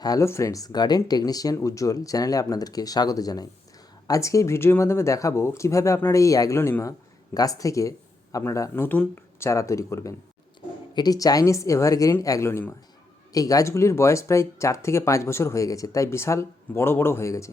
Hello friends, garden technician Ujjwal চ্যানেলে আপনাদেরকে স্বাগত জানাই। আজকে এই ভিডিওর মাধ্যমে দেখাবো কীভাবে আপনারা এই অ্যাগ্লোনিমা গাছ থেকে আপনারা নতুন চারা তৈরি করবেন। এটি চাইনিজ এভারগ্রিন অ্যাগ্লোনিমা। এই গাছগুলির বয়স প্রায় চার থেকে পাঁচ বছর হয়ে গেছে, তাই বিশাল বড় বড় হয়ে গেছে।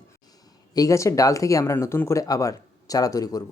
এই গাছের ডাল থেকে আমরা নতুন করে আবার চারা তৈরি করব।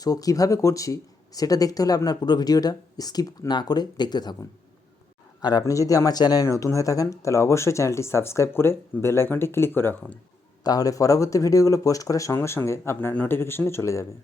সো কীভাবে করছি সেটা দেখতে হলে আপনার পুরো ভিডিওটা স্কিপ না করে দেখতে থাকুন। আর আপনি যদি আমার চ্যানেলে নতুন হয়ে থাকেন, তাহলে অবশ্যই চ্যানেলটি সাবস্ক্রাইব করে বেল আইকনটি ক্লিক করে রাখুন। তাহলে পরবর্তী ভিডিওগুলো পোস্ট করার সঙ্গে সঙ্গে আপনার নোটিফিকেশনে চলে যাবে।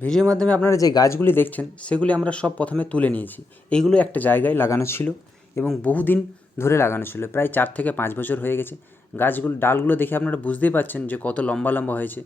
ভিডিওর মাধ্যমে আপনারা যে গাছগুলি দেখছেন, সেগুলি আমরা সব প্রথমে তুলে নিয়েছি। এইগুলো একটা জায়গায় লাগানো ছিল এবং বহুদিন ধরে লাগানো ছিল। প্রায় চার থেকে পাঁচ বছর হয়ে গেছে। গাছগুলো, ডালগুলো দেখে আপনারা বুঝতেই পারছেন যে কত লম্বা লম্বা হয়েছে।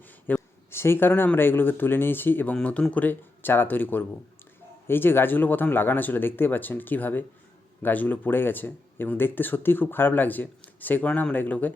সেই কারণে আমরা এগুলোকে তুলে নিয়েছি এবং নতুন করে চারা তৈরি করব। এই যে গাছগুলো প্রথম লাগানো ছিল, দেখতেই পাচ্ছেন কীভাবে গাছগুলো পড়ে গেছে এবং দেখতে সত্যিই খুব খারাপ লাগছে। সেই কারণে আমরা এগুলোকে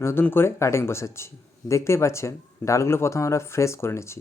নতুন করে কাটিং বসাচ্ছি। দেখতেই পাচ্ছেন, ডালগুলো প্রথম আমরা ফ্রেশ করে নিচ্ছি।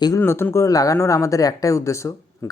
এগুলো নতুন করে লাগানোর আমাদের একটাই উদ্দেশ্য,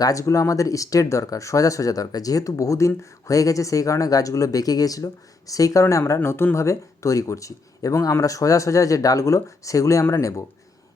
গাছগুলো আমাদের স্ট্রেট দরকার, সোজা সোজা দরকার। যেহেতু বহুদিন হয়ে গেছে, সেই কারণে গাছগুলো বেঁকে গিয়েছিল, সেই কারণে আমরা নতুনভাবে তৈরি করছি এবং আমরা সোজা সোজা যে ডালগুলো, সেগুলোই আমরা নেব।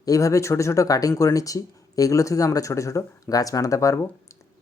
এইভাবে ছোটো ছোটো কাটিং করে নিচ্ছি। এইগুলো থেকে আমরা ছোটো ছোটো গাছ বানাতে পারব।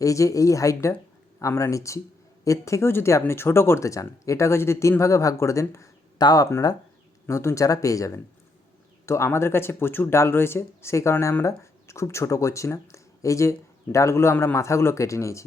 এই যে এই হাইটটা আমরা নিচ্ছি, এর থেকেও যদি আপনি ছোট করতে চান, এটাকে যদি তিন ভাগে ভাগ করে দেন, তাও আপনারা নতুন চারা পেয়ে যাবেন। তো আমাদের কাছে প্রচুর ডাল রয়েছে, সেই কারণে আমরা খুব ছোট করছি না। এই যে ডালগুলো আমরা মাথাগুলো কেটে নিয়েছি,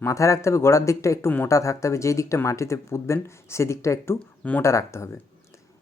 মাথায় রাখতে হবে, গোড়ার দিকটা একটু মোটা থাকতে হবে, যেই দিকটা মাটিতে পুঁতবেন, সেই দিকটা একটু মোটা রাখতে হবে।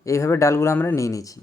এইভাবে ডালগুলো আমরা নিয়ে নিয়েছি।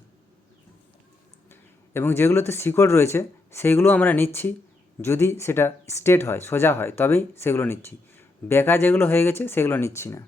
এবং যেগুলোতে শিকড় রয়েছে সেইগুলো আমরা নিচ্ছি। যদি সেটা স্ট্রেট হয়, সোজা হয়, তবেই সেগুলো নিচ্ছি। বেকা যেগুলো হয়ে গেছে, সেগুলো নিচ্ছি না।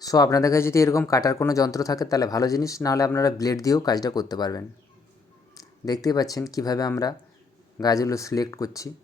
সো আপনাদের কাছে যদি এরকম কাটার কোনো যন্ত্র থাকে, তাহলে ভালো জিনিস। নাহলে আপনারা ব্লেড দিয়েও কাজটা করতে পারবেন। দেখতেই পাচ্ছেন কীভাবে আমরা গাছগুলো সিলেক্ট করছি।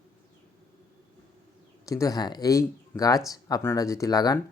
কিন্তু হ্যাঁ এই গাছ আপনারা যদি লাগান,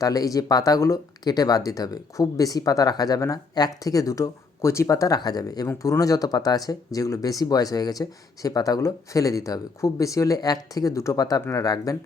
তাহলে এই যে পাতাগুলো কেটে বাদ দিতে হবে। খুব বেশি পাতা রাখা যাবে না। এক থেকে দুটো কচি পাতা রাখা যাবে এবং পুরনো যত পাতা আছে, যেগুলো বেশি বয়স হয়ে গেছে, সেই পাতাগুলো ফেলে দিতে হবে। খুব বেশি হলে এক থেকে দুটো পাতা আপনারা রাখবেন।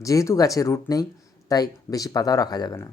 যেহেতু গাছে রুট নেই, তাই বেশি পাতাও রাখা যাবে না।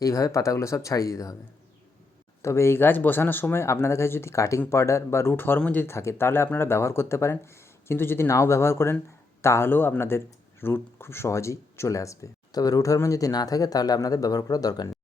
এইভাবে পাতাগুলো সব ছাড়িয়ে দিতে হবে। তবে এই গাছ বসানোর সময় আপনাদের কাছে যদি কাটিং পাউডার বা রুট হরমোন যদি থাকে, তাহলে আপনারা ব্যবহার করতে পারেন। কিন্তু যদি নাও ব্যবহার করেন, তাহলেও আপনাদের রুট খুব সহজেই চলে আসবে। তবে রুট হরমোন যদি না থাকে, তাহলে আপনাদের ব্যবহার করার দরকার নেই।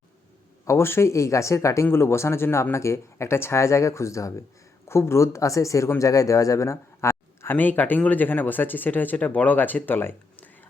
অবশ্যই এই গাছের কাটিংগুলো বসানোর জন্য আপনাকে একটা ছায়া জায়গা খুঁজতে হবে। খুব রোদ আসে সেরকম জায়গায় দেওয়া যাবে না। আর আমি এই কাটিংগুলো যেখানে বসাচ্ছি সেটা হচ্ছে একটা বড় গাছের তলায়।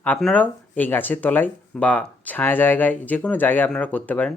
আপনারাও এই গাছের তলায় বা ছায়া জায়গায় যে কোনো জায়গায় আপনারা করতে পারেন।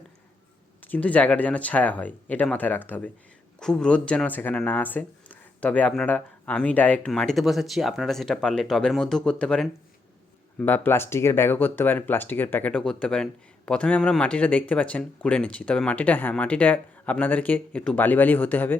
কিন্তু জায়গাটা যেন ছায়া হয়, এটা মাথায় রাখতে হবে। খুব রোদ যেন সেখানে না আসে। তবে আপনারা, আমি ডাইরেক্ট মাটিতে বসাচ্ছি, আপনারা সেটা পারলে টবের মধ্যেও করতে পারেন। বা প্লাস্টিকের ব্যাগও করতে পারেন, প্লাস্টিকের প্যাকেটও করতে পারেন। প্রথমে আমরা মাটিটা দেখতে পাচ্ছেন, কুড়ে নিচ্ছি। তবে মাটিটা হ্যাঁ মাটিটা আপনাদেরকে একটু বালি বালি হতে হবে।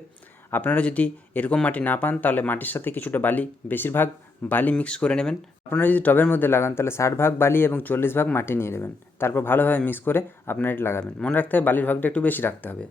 আপনারা যদি এরকম মাটি না পান, তাহলে মাটির সাথে কিছুটা বালি, বেশিরভাগ বালি মিক্স করে নেবেন। আপনারা যদি টবের মধ্যে লাগান, তাহলে ষাট ভাগ বালি এবং চল্লিশ ভাগ মাটি নিয়ে নেবেন। তারপর ভালোভাবে মিক্স করে আপনারা এটা লাগাবেন। মনে রাখতে হবে, বালির ভাগটা একটু বেশি রাখতে হবে।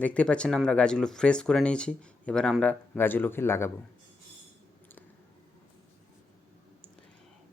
দেখতে পাচ্ছেন আমরা গাছগুলো ফ্রেশ করে নিয়েছি। এবার আমরা গাছগুলোকে লাগাবো।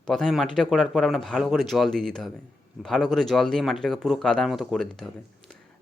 প্রথমে মাটিটা করার পর আমরা ভালো করে জল দিয়ে দিতে হবে। ভালো করে জল দিয়ে মাটিটাকে পুরো কাদার মতো করে দিতে হবে।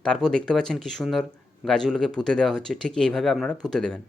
তারপর দেখতে পাচ্ছেন কি সুন্দর গাছগুলোকে পুঁতে দেওয়া হচ্ছে। ঠিক এইভাবে আপনারা পুঁতে দেবেন।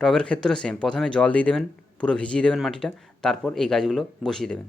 টবের ক্ষেত্রেও সেম প্রথমে জল দিয়ে দেবেন, পুরো ভিজিয়ে দেবেন মাটিটা, তারপর এই গাছগুলো বসিয়ে দেবেন।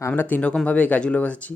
আমরা তিন রকমভাবে এই গাছগুলো বসাচ্ছি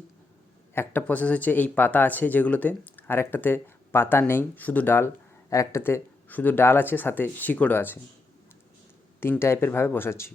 একটা প্রসেস হচ্ছে এই পাতা আছে যেগুলোতে আর একটাতে পাতা নেই, শুধু ডাল আর একটাতে শুধু ডাল আছে, সাথে শিকড়ও আছে। তিন টাইপের ভাবে বসাচ্ছি।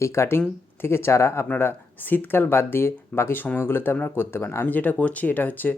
এই কাটিং থেকে চারা আপনারা শীতকাল বাদ দিয়ে বাকি সময়গুলোতে আপনারা করতে পারেন। আমি যেটা করছি এটা হচ্ছে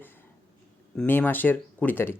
মে মাসের কুড়ি তারিখ।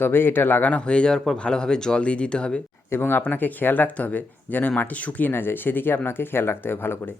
তবে এটা লাগানো হয়ে যাওয়ার পর ভালোভাবে জল দিয়ে দিতে হবে এবং আপনাকে খেয়াল রাখতে হবে যেন মাটি শুকিয়ে না যায়। সেদিকে আপনাকে খেয়াল রাখতে হবে ভালো করে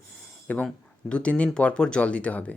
এবং দু তিন দিন পর পর জল দিতে হবে।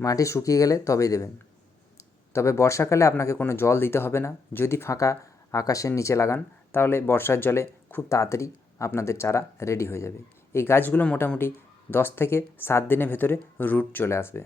মাটি শুকিয়ে গেলে তবেই দেবেন। তবে বর্ষাকালে আপনাকে কোনো জল দিতে হবে না। যদি ফাঁকা আকাশের নিচে লাগান, তাহলে বর্ষার জলে খুব তাড়াতাড়ি আপনাদের চারা রেডি হয়ে যাবে। এই গাছগুলো মোটামুটি দশ থেকে সাত দিনের ভেতরে রুট চলে আসবে।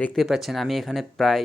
দেখতে পাচ্ছেন আমি এখানে প্রায়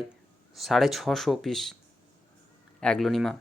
সাড়ে ছশো পিস অ্যাগ্লোনিমা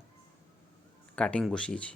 কাটিং বসিয়েছি।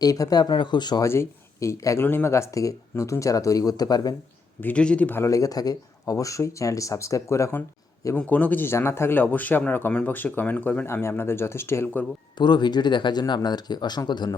এইভাবে আপনারা খুব সহজেই এই অ্যাগ্লোনিমা গাছ থেকে নতুন চারা তৈরি করতে পারবেন। ভিডিও যদি ভালো লেগে থাকে, অবশ্যই চ্যানেলটি সাবস্ক্রাইব করে রাখুন। এবং কোনো কিছু জানা থাকলে অবশ্যই আপনারা কমেন্ট বক্সে কমেন্ট করবেন, আমি আপনাদের যথেষ্ট হেল্প করব। পুরো ভিডিওটি দেখার জন্য আপনাদেরকে অসংখ্য ধন্যবাদ।